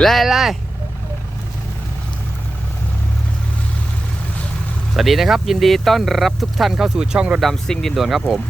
ไล่ไล่สวัสดีนะครับ ยินดีต้อนรับทุกท่านเข้าสู่ช่องรถดำซิ่งดินด่วนครับผม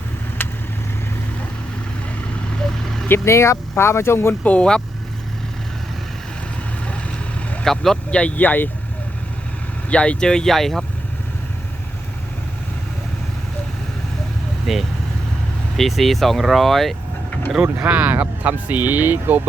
คลิปนี้ครับ พามาชมคุณปู่ครับ กับรถใหญ่ๆใหญ่เจอใหญ่ครับ นี่ PC 200 รุ่น 5 ครับทำสีโกเบ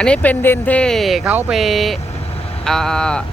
อันนี้เป็นดินที่เขาไป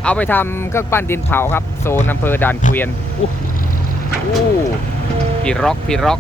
เอาไปทำเครื่องปั้นดินเผาครับโซนอำเภอด่านเกวียนอู้อู้พี่ร็อกพี่ร็อก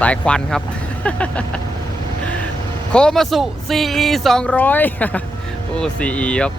สายควันครับ โคมาสุ CE 200 โอ้ CE ครับ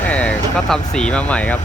แหมเขาทำสีมาใหม่ครับ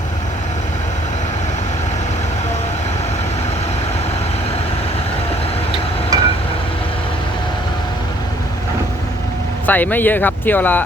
ใส่ไม่เยอะครับ เที่ยวละ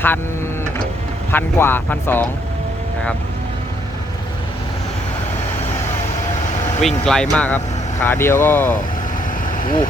พันพันกว่าพันสองนะครับ วิ่งไกลมากครับ ขาเดียวก็อู้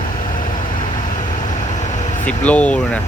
สิบโลเลยนะ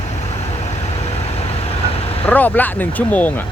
รอบละหนึ่งชั่วโมงอะ่ะ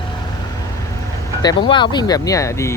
แต่ผมว่าวิ่งแบบเนี้ยดี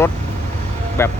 รถแบบ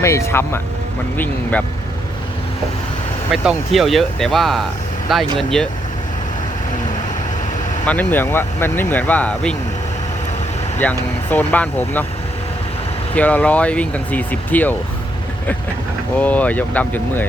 ไม่ช้ำอะ่ะ มันวิ่งแบบ ไม่ต้องเที่ยวเยอะ แต่ว่าได้เงินเยอะ มันไม่เหมือนว่า มันไม่เหมือนว่าวิ่งอย่างโซนบ้านผมเนาะเที่ยวละร้อยวิ่งตั้งสี่สิบเที่ยว โอ้ยยกดำจนเมื่อย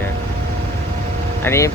อันนี้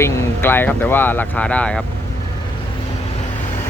วิ่งไกลครับแต่ว่าราคาได้ครับ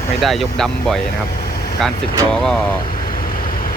ไม่ได้ยกดำบ่อยนะครับ การสึกล้อก็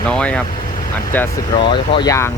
น้อยครับ อาจจะสึกล้อเฉพาะยาง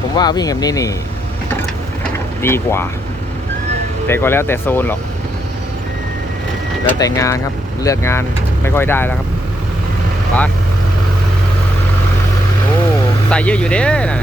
ผมว่าวิ่งแบบนี้นี่ ดีกว่า แต่ก็แล้วแต่โซนหรอก แล้วแต่งานครับ เลือกงานไม่ค่อยได้แล้วครับ ไป ใส่เยอะอยู่เด้นะ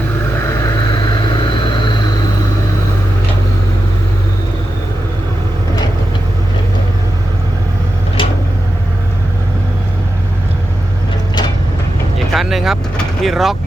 อีกคันหนึ่งครับที่ร็อก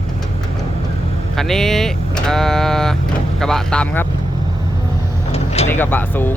คันนี้กระบะต่ำครับนี่กระบะสูง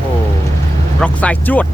โอ้ร็อกสายจวด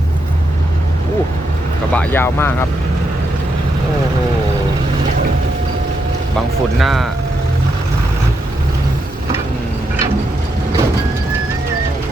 กระบะยาวมากครับ โอ้โหบังฝุ่นหน้าอืมโอ้โห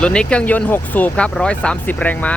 รุ่นนี้เครื่องยนต์ 6 สูบครับ 130 แรงม้า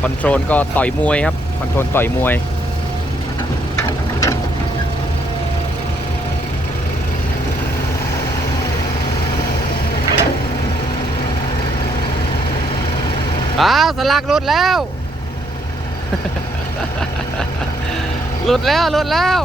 คอนโทรลก็ต่อยมวยครับ คอนโทรลต่อยมวย อ้าวสลักหลุดแล้ว หลุดแล้วหลุดแล้ว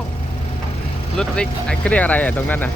หลุดริกไอ้เขาเรียกอะไรอะตรงนั้นน่ะ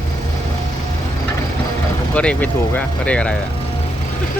ผมก็เรียกไม่ถูกนะเขาเรียกอะไรอะ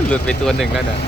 หลุดไปตัวหนึ่งแล้วน่ะ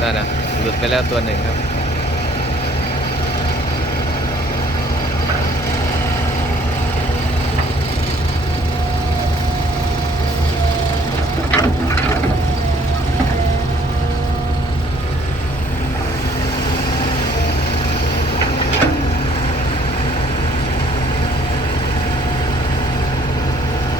นั่นนะหลุดไปแล้วตัวหนึ่งครับ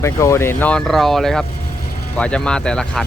แมคโครนี่นอนรอเลยครับ กว่าจะมาแต่ละคัน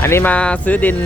อันนี้มาซื้อดิน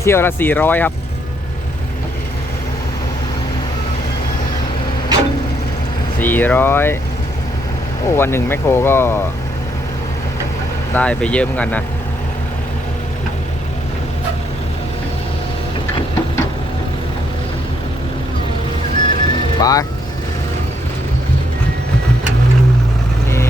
เที่ยวละ 400 ครับ สี่ร้อยโอ้วันหนึ่งแมคโครก็ ได้ไปเยอะเหมือนกันนะ ไปนี่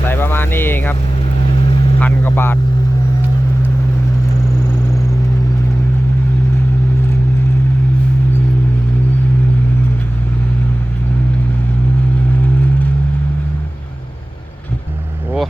ใส่ประมาณนี้เองครับ พันกว่าบาท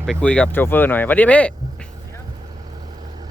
ไปคุยกับโชเฟอร์หน่อยสวัสดีพี่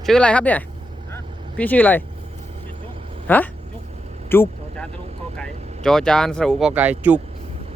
ชื่ออะไรครับเนี่ย พี่ชื่ออะไรฮะจุกโจจานทะลุกอไก่จอจานสระอุกอไก่จุก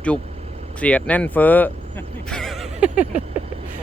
จุกเสียดแน่นเฟ้อ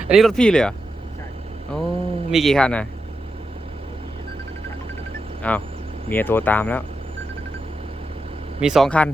อันนี้รถพี่เลยเหรอใช่โอ้มีกี่คันนะอ้าวเมียโทรตามแล้ว มีสองคัน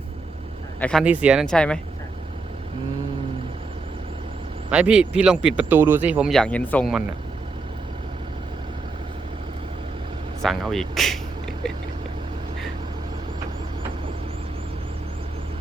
ไอ้คันที่เสียนั่นใช่ไหมใช่อืม ไม่พี่พี่ลองปิดประตูดูสิผมอยากเห็นทรงมันอะสั่งเอาอีก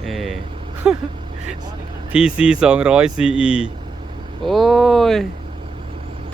เอ PC 200 CE โอ้ย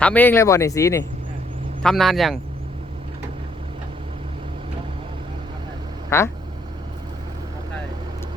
ทำเองเลยบ่นี่สีนี่ทำนานยัง ฮะ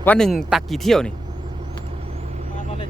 วันหนึ่งตักกี่เที่ยวนี่ มามาเล่น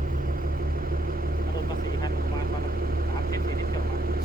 อารมณ์มาสี่คันประมาณมาสามสิบสี่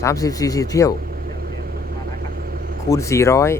สามสิบสี่สิบเที่ยวเที่ยว คูณสี่ร้อย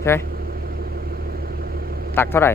ใช่ไหมตักเท่าไหร่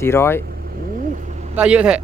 สี่ร้อยได้เยอะแท้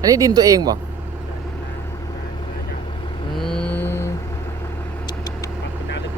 อันนี้ดินตัวเองบ่อืมปั๊มเป็นน้ำลึก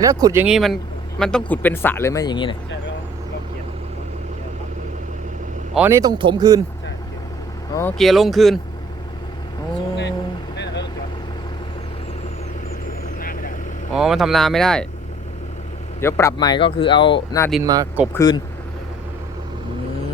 แล้วขุดอย่างงี้มันมันต้องขุดเป็นสระเลยไหมอย่างงี้เนี่ย อ๋อนี่ต้องถมคืน ใช่เกียร์อ๋อเกียร์ลงคืนอ๋อสูงไงแม่เราจอดหน้าไม่ได้อ๋อมันทำนาไม่ได้ เดี๋ยวปรับใหม่ก็คือเอาหน้าดินมากบคืนอื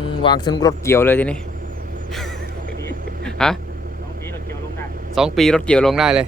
มวางสนุกรถเกี่ยวเลยทีนี้ สองปีฮะ สองปีเราเกี่ยวลงได้สองปีรถเกี่ยวลงได้เลย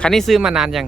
คันนี้ซื้อมานานยัง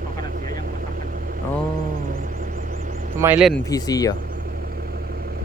เขาขนาดเสียยังมาทำกัน อ๋อทำ ไมเล่น PC อะ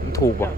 มันถูกป่ะ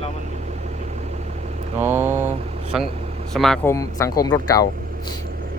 เรามันอ๋อสังสมาคมสังคมรถเก่า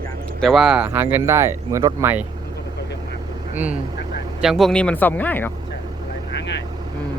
ยางแต่ว่าหาเงินได้เหมือนรถใหม่มันก็เรื่องมากอืมนักได้อย่างพวกนี้มันซ่อมง่ายเนาะใช่อะไรหาง่ายอืม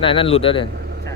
นั่นนั่นหลุดแล้วเด่นใช่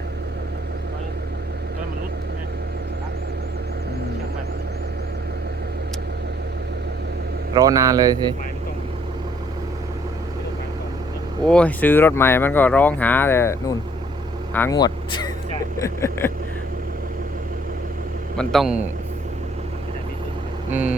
แล้วมันรุดไงเชียงใหม่รอนานเลยสิ ใหม่มันต้องไม่ต้องการต้อง โอ้ยซื้อรถใหม่มันก็ร้องหาแต่นู่น หางวดใช่มันต้องไม่ได้มีทุนอืม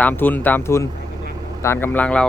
ตามทุนตามทุนกำลังตามกำลังเรา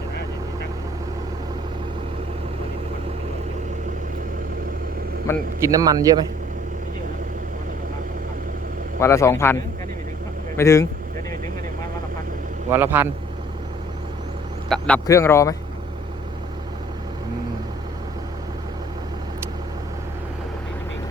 จะได้จะมีตังค์มันกินน้ำมันเยอะไหมไม่เยอะนะวันละประมาณสองพันวันละสองพันแค่นี้ไม่ถึงไม่ถึงแค่นี้ไม่ถึงไม่ถึง วันละพันวันละพัน ดดับเครื่องรอไหมอืม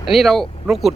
อันนี้เราเราขุด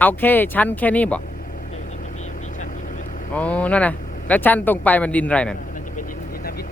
เอาแค่ชั้นแค่นี้บ่มีมีชั้นนี้ใช่ไหมอ๋อ นั่นนะแล้วชั้นตรงไปมันดินอะไรนั่นมันจะเป็นดินดินนาวิท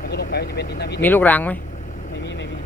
มันก็ลงไปจะเป็นดินนาวิทมีลูกรังไหมไม่มีไม่มี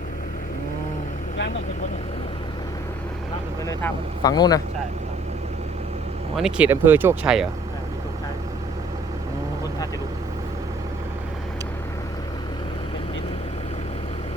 อืมล้างต้องเป็นคนหนึ่งล้างถึงไปเลยท่ามันฝั่งนู้นนะใช่ครับอ๋ออันนี้เขตอำเภอโชคชัยเหรอ ใช่มีตรงใช่คนท่าจะรู้เป็นดิน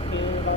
คือเรา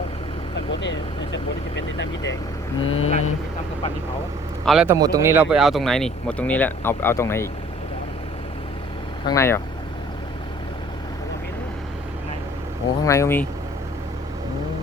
สันบน เนี่ยในสันบนนี่จะเป็นดินน้ำมีแดงอืล่างมจะมีตามกำปั้นที่เขาเอาแล้วทั้งหมดตรงนี้เราไปเอาตรงไหนนี่ หมดตรงนี้แล้วเอาเอาตรงไหนอีก ข้างในเหรอ โอ้ข้างในก็มีอืม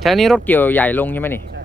แถวนี้รถเกี่ยวใหญ่ลงใช่ไหมนี่ ใช่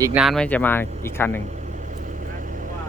อีกนานไหมจะมาอีกคันหนึ่งเพราะว่า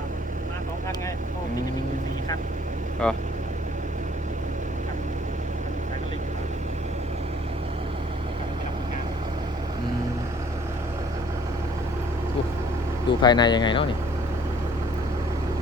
เหรอครับสายก็เล็กอยู่ครับไม่รับงานอืมอู้ดูภายในยังไงเนาะนี่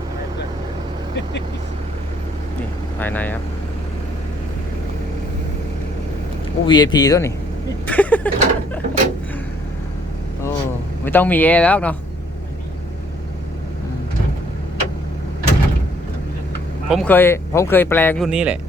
อะไรเพื่อนนี่ภายในครับอู้ VIP ตัวนี่โอ้ ไม่ต้องมีเอแล้วเนาะไม่มีอืมผมเคย ผมเคยแปลงรุ่นนี้แหละ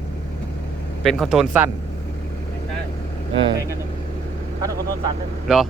เป็นคอนโทรลสั้นแปลงได้เออแปลงกันนะถ้าต้องคอนโทรลสั่นเลยเหรอ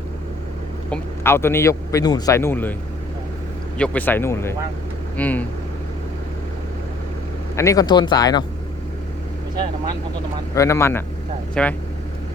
ผมเอาตัวนี้ยกไปนู่นใส่นู่นเลย ยกไปใส่นู่นเลย ว่างอืม อันนี้คอนโทรลสายเนาะไม่ใช่น้ำมันคอนโทรลน้ำมัน เออน้ำมันอะ ใช่ ใช่ไหม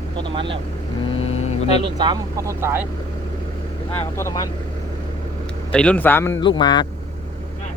คอนโทรลน้ำมันแล้วอืมรุ่นถ้านี้รุ่นสามคอนโทรลสาย รุ่นห้าคอนโทรลน้ำมันไอ้รุ่นสามมันลูกมาร์กอ่า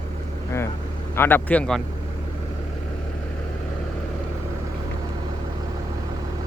เออเอาดับเครื่องก่อน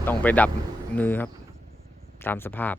ต้องไปดับมือครับ ตามสภาพ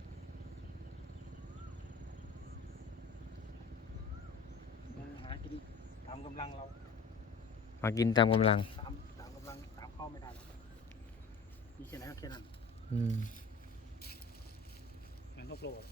หากินตามกำลังเรามากินตามกำลัง ตามตามกำลังตามเข้าไม่ได้หรอกมีแค่ไหนก็แค่นั้น อืมงานนอกโลก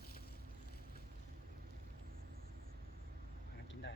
หากินได้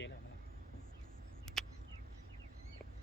ก็โอเคแล้วนะ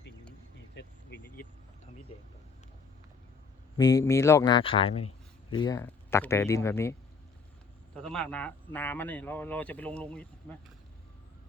วิ่งนี่เซ็ตวิ่งนิดๆทำนิดเด็กก่อนมีมีลอกนาขายไหมนี่หรือว่าตักแต่ดินแบบนี้แต่ส่วนมากนานามันเนี่ยเราเราจะไปลงลงอิฐไหม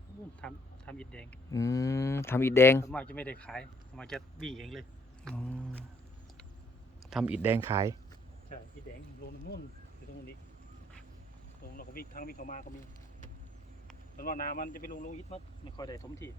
อู้ทำทำอิฐแดงอืมทำอิฐแดงส่วนมากจะไม่ได้ขายส่วนมากจะวิ่งเองเลยอ๋อทำอิฐแดงขายใช่อิฐแดงลงนู่นอยู่ตรงนี้ลงเราก็วิ่งทางวิ่งเข้ามาก็มี ส่วนมากนามันจะไปลงลงอิฐมั้งไม่ค่อยได้ถมที่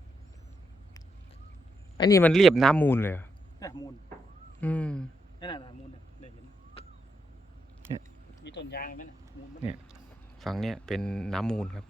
อันนี้มันเรียบน้ำมูลเลยเหรอน่ะมูลอืม นั่นน่ะนะมูลน่ะได้เห็นเนี่ย มีต้นยางไหมน่ะมูลมันเนี่ยฝั่งเนี้ยเป็นน้ำมูลครับ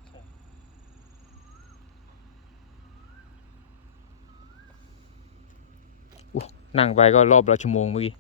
อู้นั่งไปก็รอบละชั่วโมงเมื่อกี้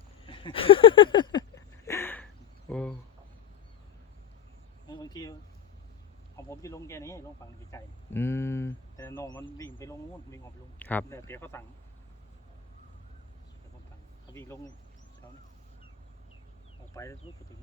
โอ้เออบางที ของผมจะลงแค่นี้ลงฝั่งไกลอืม ๆแต่น้องมันวิ่งไปลงนู้นวิ่งออกไปลงครับ แต่เดี๋ยวเขาสั่งแต่ผมสั่งเขาวิ่งลงนี่แถวนี้ออกไปแล้วรู้สึกถึง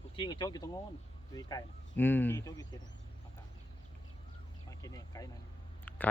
ทุกที่กระโจกอยู่ตรงโน้นอยู่ไกลๆนะอืม ที่กระโจกอยู่เขตเอาตามมาแค่นี้ไกลหนั่นไกล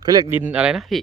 เขาเรียกดินอะไรนะพี่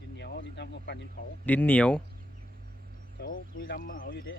ดินเหนียวดินทำกับฟันดินเผา ดินเหนียวแถวบุรีรัมย์มาเอาอยู่เด้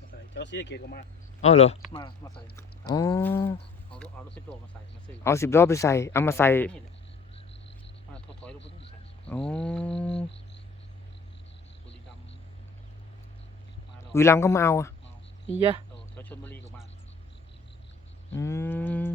มาใส่แถวซีสะเกตก็มาอ๋อเหรอมามาใส่อ๋อเอารถเอารถสิบโลมาใส่มาซื้อเอาสิบล้อไปใส่เอามาใส่นี่แหละมาถอยๆลงไปนู่นใส่อ๋อบุรีรัมย์มาแล้ววิลัมย์ก็มาเอาอะมาอียะเออแถวชลบุรีก็มาอืม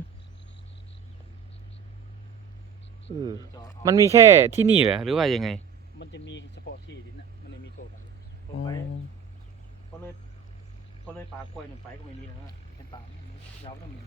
เออที่จะเอามันมีแค่ที่นี่เหรอหรือว่ายังไง มันจะมีเฉ ลอ๋งอไปก็เลยก็เลยป่ากล้วยหนึ่งไปก็ไม่มีแล้วนะเป็นป่าไม่มียาวต้องมี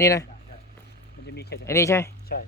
นี่นะใช่มันจะมีแค่อันนี้ใช่ ใช่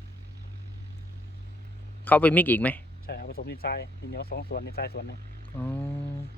เขาไปมิกอีกไหมใช่เอาผสมดินทรายดินเหนียวสองส่วนดินทรายส่วนหนึ่งอ๋อ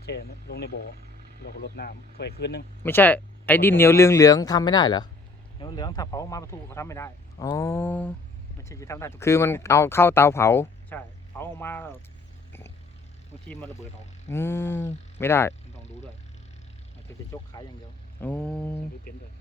แช่ลงในบ่อเราก็รดน้ำไว้คืนนึงไม่ใช่ ไอ้ดินเหนียวเหลืองๆทำไม่ได้เหรอเดี๋ยวเหลืองถ้าเผามาประตูเขาทำไม่ได้อ๋อ ไม่ใช่จะทำได้ทุกคือมันเอาเข้าเตาเผา ใช่เผาออกมาแล้วบางทีมันระเบิดออกอืมไม่ได้มันต้องดูด้วยมันจะจะยกขายอย่างเดียวอ๋อดูเป็นด้วย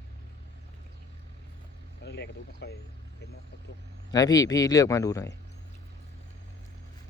ตอนแรกก็ดูไม่ค่อยเป็นนะกระจกไหนพี่พี่เลือกมาดูหน่อย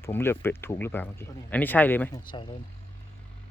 ผมเลือกเป็ดถูกหรือเปล่าเมื่อกี้ตัวนี้อันนี้ใช่เลยไหมใช่เลย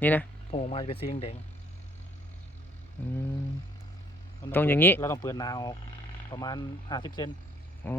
นี่นะพอออกมาจะเป็นสีแดงอืมๆมันต้องอย่างนี้นี้ เราต้องเปิดนาออกประมาณห้าสิบเซนอ๋อ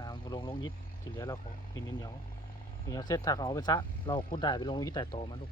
น้ำลงลงยิดที่เหลือเราขอเป็นดินเหนียวดิน เหนียวเสร็จถ้าเขาเอาไปซะ เราขุดได้ไปลงยิดแต่ต่อมันลูก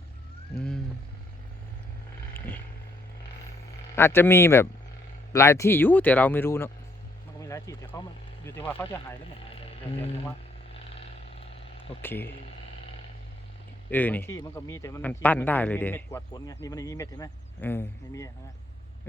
อืมนี่อาจจะมีแบบหลายที่อยู่แต่เราไม่รู้เนาะ มันก็มีหลายที่แต่เขามันอยู่ที่ว่าเขาจะหายหรือไม่หายเลยเดี๋ยวเดี๋ยวอืมเดี๋ยวว่าโอเค เออ นี่ บางที่มันก็มีแต่มันมันที่ปั้นได้เลยเดะเม็ดกวาดฝนไงนี่มันไม่มีเม็ดเห็นไหมเออ ไม่มีนะ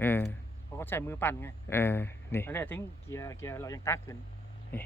เออ เพราะเขาใช้มือปั้นไงเออ นี่ อันนี้ถึงเกียร์เกียร์เรายังตักขึ้นเอ๊ะ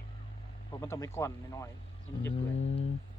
เพราะมันต้องเป็นก้อนน้อยๆมันอืจะเปื่อยม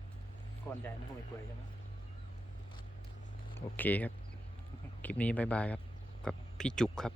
ก้อนใหญ่มันก็ไม่เปื่อยใช่ไหมโอเคครับ คลิปนี้บายบายครับ กับพี่จุกครับ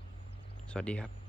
สวัสดีครับ